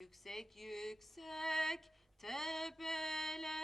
Yüksek yüksek tepelere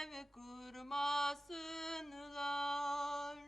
ev kurmasınlar.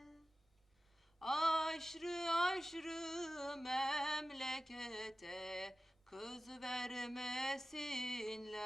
Aşrı aşrı memlekete kız vermesinler.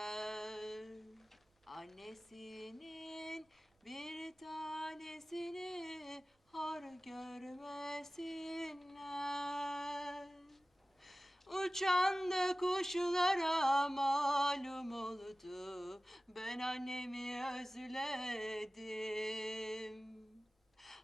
Uçan da kuşlara malum oldu. Ben annemi özledim.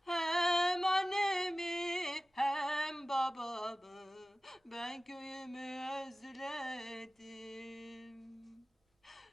Hem annemi hem babamı ben köyümü özledim.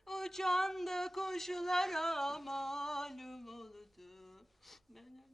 Uçan da kuşlara malum oldu. Ben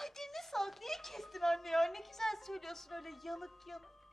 Ay dilini niye kestin anne ya? Ne güzel söylüyorsun öyle yanık yanık.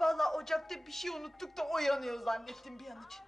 Vallahi ocakta bir şey unuttuk da o yanıyor zannettim bir an için.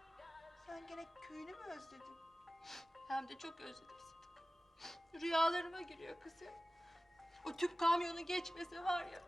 Sen gene köyünü mü özledin? Hem de çok özledim Sıdık. Rüyalarıma giriyor kızım. O tüp kamyonu geçmese var ya.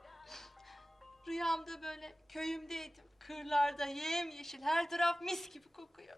Rüyamda böyle köyümdeydim. Kırlarda yemyeşil her taraf mis gibi kokuyor.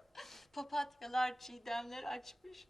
Papatyalar, çiğdemler açmış.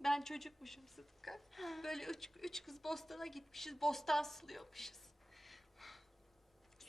Ben çocukmuşum Sıdık'a. Böyle üç, üç kız bostana gitmişiz, bostan suluyormuşuz.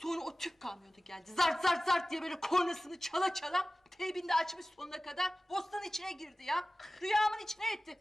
Sonra o tüp kamyonu geldi. Zart zart zart diye böyle kornasını çala çala teybini de açmış sonuna kadar. Bostanın içine girdi ya. Rüyamın içine etti.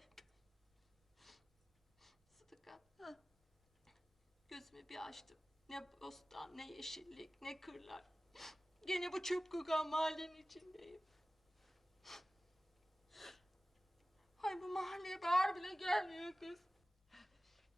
Sıdıka. Gözümü bir açtım. Ne bostan, ne yeşillik, ne kırlar. Gene bu çöp kokan mahallenin içindeyim. Ay bu mahalleye bahar bile gelmiyor kız.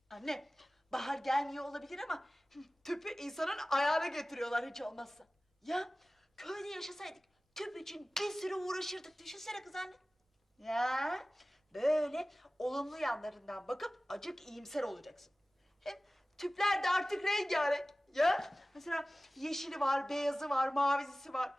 Anne bahar gelmiyor olabilir ama tüpü insanın ayağına getiriyorlar hiç olmazsa. Ya köyde yaşasaydık tüp için bir sürü uğraşırdık. Düşünsene kız anne. Ya böyle olumlu yanlarından bakıp acık iyimser olacaksın. Hem tüpler de artık rengarenk. Ya mesela yeşili var, beyazı var, mavisi var.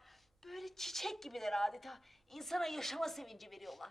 Böyle çiçek gibiler adeta. İnsana yaşama sevinci veriyorlar.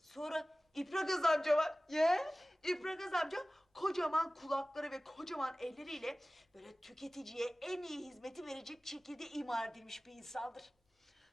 Sonra İpragaz amca var. Ya İpragaz amca kocaman kulakları ve kocaman elleriyle böyle tüketiciye en iyi hizmeti verecek şekilde imar edilmiş bir insandır.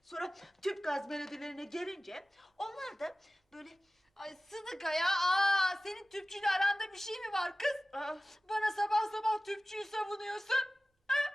Sonra tüp gaz melodilerine gelince onlar da böyle Ay Sıdıka ya, aa, senin tüpçüyle aranda bir şey mi var kız? aa, Bana sabah sabah tüpçüyü savunuyorsun. Ha?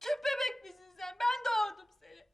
Tüp bebek misin sen? Ben doğurdum seni.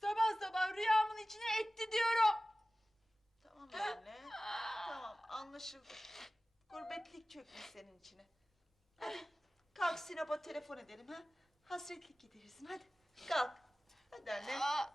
Sabah sabah rüyamın içine etti diyorum. tamam anne tamam anlaşıldı. Gurbetlik çökmüş senin içine. Hadi kalk Sinop'a telefon edelim ha. Hasretlik giderirsin hadi kalk. Hadi anne. Aa,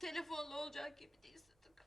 telefonla olacak gibi değil Sıdık.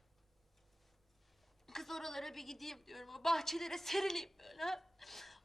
Kız oralara bir gideyim diyorum. O bahçelere serileyim böyle. ha.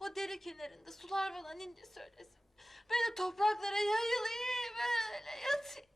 O dere kenarında sular bana ninni söylesin. Ben de topraklara yayılayım böyle yatayım.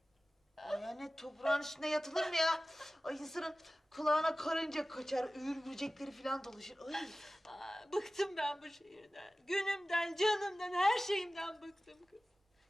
Ay anne toprağın üstüne yatılır mı ya? Ay insanın kulağına karınca kaçar, üğür böcekleri falan dolaşır. Ay. Aa, bıktım ben bu şehirden. Günümden, canımdan, her şeyimden bıktım kız.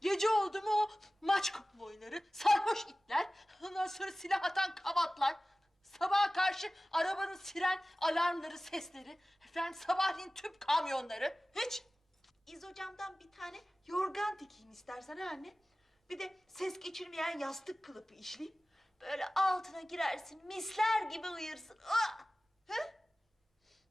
Gece oldu mu o maç konvoyları, sarhoş itler, ondan sonra silah atan kavatlar, sabaha karşı arabanın siren alarmları, sesleri, efendim sabahleyin tüp kamyonları. Hiç İzocamdan bir tane yorgan dikeyim istersen ha anne. Bir de ses geçirmeyen yastık kılıfı işleyeyim. Böyle altına girersin, misler gibi uyursın. Ah! Ya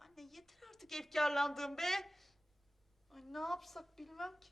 anne yeter artık efkarlandığım be. Ay ne yapsak bilmem ki.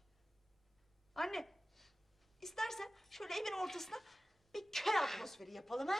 Anne, istersen şöyle evin ortasına bir köy atmosferi yapalım ha.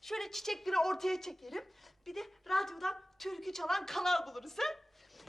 Şöyle çiçekleri ortaya çekelim. Bir de radyodan türkü çalan kanal buluruz ha.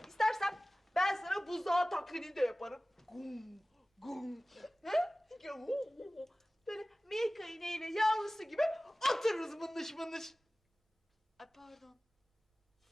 İstersen ben sana buzağı taklidi de yaparım. Gum, gum. Ha? Böyle Milka ineğiyle yavrusu gibi otururuz mınış mınış. Ay pardon.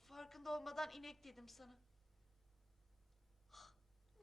Farkında olmadan inek dedim sana.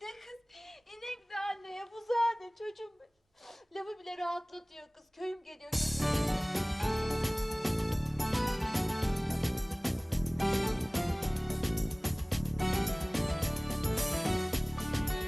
de kız, inek de anneye, buzağı ne çocuğum benim. Lafı bile rahatlatıyor kız, köyüm geliyor.